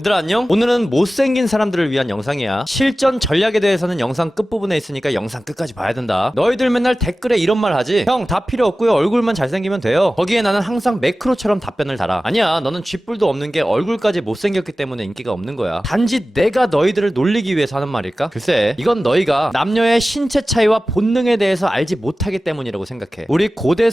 얘들아 안녕? 오늘은 못생긴 사람들을 위한 영상이야. 실전 전략에 대해서는 영상 끝부분에 있으니까 영상 끝까지 봐야 된다. 너희들 맨날 댓글에 이런 말 하지? 형 다 필요 없고요. 얼굴만 잘생기면 돼요. 거기에 나는 항상 매크로처럼 답변을 달아. 아니야. 너는 쥐뿔도 없는 게 얼굴까지 못생겼기 때문에 인기가 없는 거야. 단지 내가 너희들을 놀리기 위해서 하는 말일까? 글쎄 이건 너희가 남녀의 신체 차이와 본능에 대해서 알지 못하기 때문이라고 생각해. 우리 고대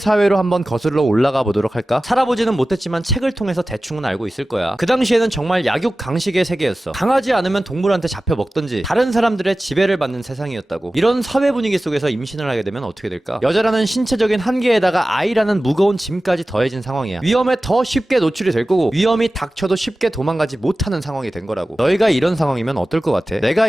사회로 한번 거슬러 올라가 보도록 할까? 살아보지는 못했지만 책을 통해서 대충은 알고 있을 거야. 그 당시에는 정말 약육 강식의 세계였어. 강하지 않으면 동물한테 잡혀 먹든지 다른 사람들의 지배를 받는 세상이었다고. 이런 사회 분위기 속에서 임신을 하게 되면 어떻게 될까? 여자라는 신체적인 한계에다가 아이라는 무거운 짐까지 더해진 상황이야. 위험에 더 쉽게 노출이 될 거고 위험이 닥쳐도 쉽게 도망가지 못하는 상황이 된 거라고. 너희가 이런 상황이면 어떨 것 같아? 내가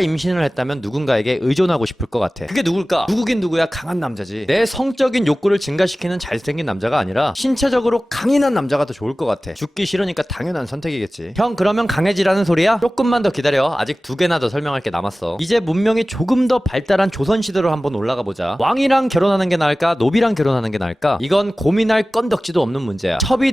임신을 했다면 누군가에게 의존하고 싶을 것 같아. 그게 누굴까? 누구긴 누구야 강한 남자지. 내 성적인 욕구를 증가시키는 잘생긴 남자가 아니라 신체적으로 강인한 남자가 더 좋을 것 같아. 죽기 싫으니까 당연한 선택이겠지. 형 그러면 강해 지라는 소리야? 조금만 더 기다려. 아직 두 개나 더 설명할 게 남았어. 이제 문명이 조금 더 발달한 조선 시대로 한번 올라가 보자. 왕이랑 결혼하는 게 나을까? 노비랑 결혼하는 게 나을까? 이건 고민할 건덕지도 없는 문제야. 첩이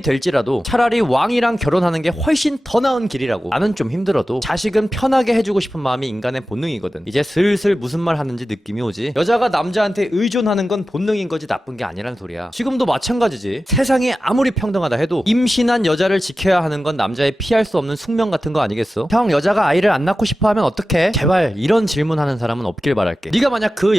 될지라도 차라리 왕이랑 결혼하는 게 훨씬 더 나은 길이라고. 나는 좀 힘들어도 자식은 편하게 해주고 싶은 마음이 인간의 본능이거든. 이제 슬슬 무슨 말 하는지 느낌이 오지. 여자가 남자한테 의존하는 건 본능인 거지 나쁜 게 아니란 소리야. 지금도 마찬가지지. 세상이 아무리 평등하다 해도 임신한 여자를 지켜야 하는 건 남자의 피할 수 없는 숙명 같은 거 아니겠어? 형 여자가 아이를 안 낳고 싶어 하면 어떡해? 제발 이런 질문하는 사람은 없길 바랄게. 네가 만약 그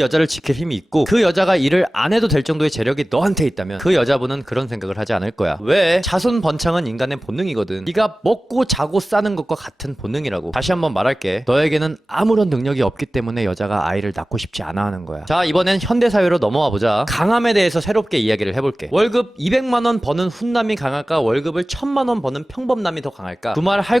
여자를 지킬 힘이 있고 그 여자가 일을 안 해도 될 정도의 재력이 너한테 있다면 그 여자분은 그런 생각을 하지 않을 거야. 왜? 자손 번창은 인간의 본능이거든. 네가 먹고 자고 싸는 것과 같은 본능이라고. 다시 한번 말할게. 너에게는 아무런 능력이 없기 때문에 여자가 아이를 낳고 싶지 않아 하는 거야. 자, 이번엔 현대 사회로 넘어와 보자. 강함에 대해서 새롭게 이야기를 해볼게. 월급 200만 원 버는 훈남이 강할까? 월급을 1000만 원 버는 평범남이 더 강할까? 두말 할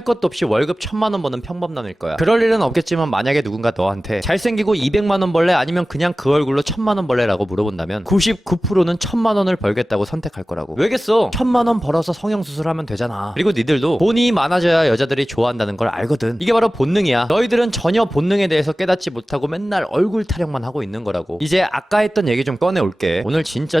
것도 없이 월급 1000만 원 버는 평범남일 거야. 그럴 일은 없겠지만 만약에 누군가 너한테 잘생기고 200만 원 벌래 아니면 그냥 그 얼굴로 1000만 원 벌래라고 물어본다면 99%는 1000만 원을 벌겠다고 선택할 거라고. 왜겠어? 1000만 원 벌어서 성형 수술하면 되잖아. 그리고 니들도 돈이 많아져야 여자들이 좋아한다는 걸 알거든. 이게 바로 본능이야. 너희들은 전혀 본능에 대해서 깨닫지 못하고 맨날 얼굴 타령만 하고 있는 거라고. 이제 아까 했던 얘기 좀 꺼내 올게. 오늘 진짜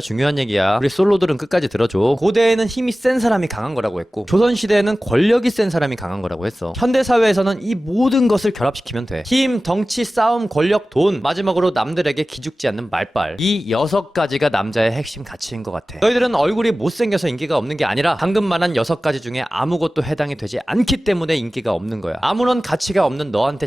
중요한 얘기야. 우리 솔로들은 끝까지 들어줘. 고대에는 힘이 센 사람이 강한 거라고 했고 조선 시대에는 권력이 센 사람이 강한 거라고 했어. 현대 사회에서는 이 모든 것을 결합시키면 돼. 힘, 덩치, 싸움, 권력, 돈, 마지막으로 남들에게 기죽지 않는 말빨. 이 여섯 가지가 남자의 핵심 가치인 것 같아. 너희들은 얼굴이 못생겨서 인기가 없는 게 아니라 방금 말한 여섯 가지 중에 아무것도 해당이 되지 않기 때문에 인기가 없는 거야. 아무런 가치가 없는 너한테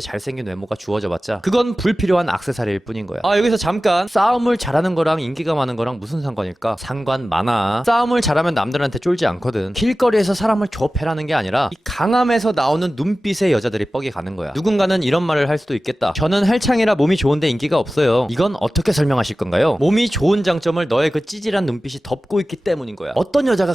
잘생긴 외모가 주어져 봤자 그건 불필요한 악세사리일 뿐인 거야. 아 여기서 잠깐 싸움을 잘하는 거랑 인기가 많은 거랑 무슨 상관일까? 상관 많아. 싸움을 잘하면 남들한테 쫄지 않거든. 길거리에서 사람을 조업해라는 게 아니라 이 강함에서 나 오는 눈빛에 여자들이 뻑이 가는 거야. 누군가는 이런 말을 할 수도 있겠다. 저는 헬창이라 몸이 좋은데 인기가 없어요. 이건 어떻게 설명하실 건가요? 몸이 좋은 장점을 너의 그 찌질한 눈빛이 덮고 있기 때문인 거야. 어떤 여자가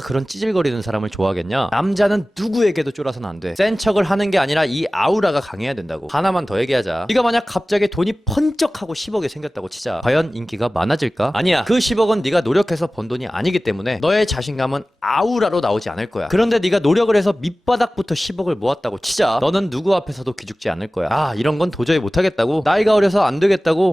그런 찌질거리는 사람을 좋아하겠냐? 남자는 누구에게도 쫄아서는 안 돼. 센 척을 하는 게 아니라 이 아우라가 강해야 된다고. 하나만 더 얘기하자. 네가 만약 갑자기 돈이 펀쩍하고 10억이 생겼다고 치자. 과연 인기가 많아질까? 아니야. 그 10억은 네가 노력해서 번 돈이 아니기 때문에 너의 자신감은 아우라로 나오지 않을 거야. 그런데 네가 노력을 해서 밑바닥부터 10억을 모았다 고 치자. 너는 누구 앞에서도 기죽지 않을 거야. 아, 이런 건 도저히 못하겠다고. 나이가 어려서 안 되겠다고.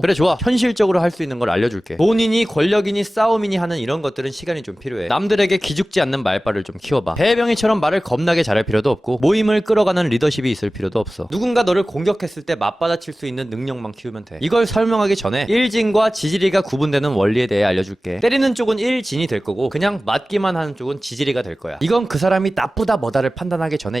그래 좋아. 현실적으로 할 수 있는 걸 알려줄게. 돈이니 권력이니 싸움이니 하는 이런 것들은 시간이 좀 필요해. 남들에게 기죽지 않는 말빨을 좀 키워봐. 배병이처럼 말을 겁나게 잘할 필요도 없고 모임을 끌어가는 리더십이 있을 필요도 없어. 누군가 너를 공격했을 때 맞받아칠 수 있는 능력만 키우면 돼. 이걸 설명하기 전에 일진과 지지리가 구분되는 원리에 대해 알려줄게. 때리는 쪽은 일진이 될 거고 그냥 맞기만 하는 쪽은 지지리가 될 거야. 이건 그 사람이 나쁘다 뭐다를 판단하기 전에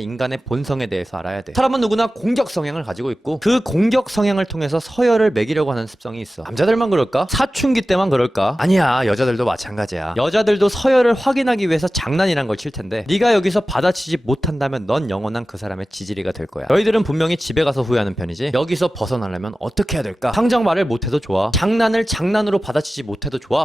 인간의 본성에 대해서 알아야 돼. 사람은 누구나 공격 성향을 가지고 있고 그 공격 성향을 통해서 서열을 매기려고 하는 습성이 있어. 남자들만 그럴까? 사춘기 때만 그럴까? 아니야. 여자들도 마찬가지야. 여자들도 서열을 확인하기 위해서 장난이란 걸 칠 텐데 네가 여기서 받아치지 못한다면 넌 영원한 그 사람의 지지리가 될 거야. 너희들은 분명히 집에 가서 후회하는 편이지. 여기서 벗어나려면 어떻게 해야 될까? 당장 말을 못해도 좋아. 장난을 장난으로 받아치지 못해도 좋아.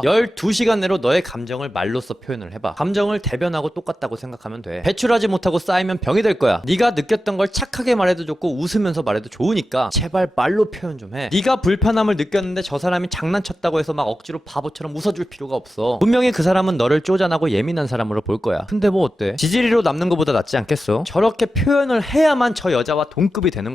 12시간 내로 너의 감정을 말로써 표현을 해봐. 감정을 대변하고 똑같다고 생각하면 돼. 배출하지 못하고 쌓이면 병이 될 거야. 네가 느 꼈던 걸 착하게 말해도 좋고 웃으면서 말해도 좋으니까 제발 말로 표현 좀 해. 네가 불편함을 느꼈는데 저 사람이 장난쳤다고 해서 막 억지로 바보처럼 웃어줄 필요가 없어. 분명히 그 사람은 너를 쪼잔하고 예민한 사람으로 볼 거야. 근데 뭐 어때? 지지리로 남는 것보다 낫지 않겠어? 저렇게 표현을 해야만 저 여자와 동급이 되는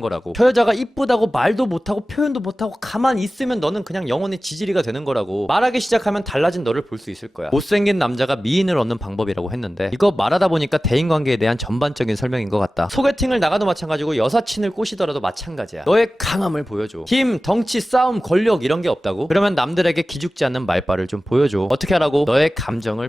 거라고. 저 여자가 이쁘다고 말도 못하고 표현도 못하고 가만히 있으면 너는 그냥 영원히 지지리가 되는 거라고. 말하기 시작하면 달라진 너를 볼 수 있을 거야. 못생긴 남자가 미인을 얻는 방법이라고 했는데 이거 말하다 보니까 대인관계에 대한 전반적인 설명인 것 같다. 소개팅 소개팅을 나가도 마찬가지고 여사친을 꼬시더라도 마찬가지야. 너의 강함을 보여줘. 힘, 덩치, 싸움, 권력 이런 게 없다고? 그러면 남들에게 기죽지 않는 말빨을 좀 보여줘. 어떻게 하라고? 너의 감정을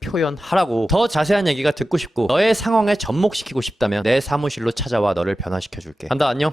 표현하라고. 더 자세한 얘기가 듣고 싶고 너의 상황에 접목시키고 싶다면 내 사무실로 찾아와 너를 변화시켜줄게. 간다 안녕.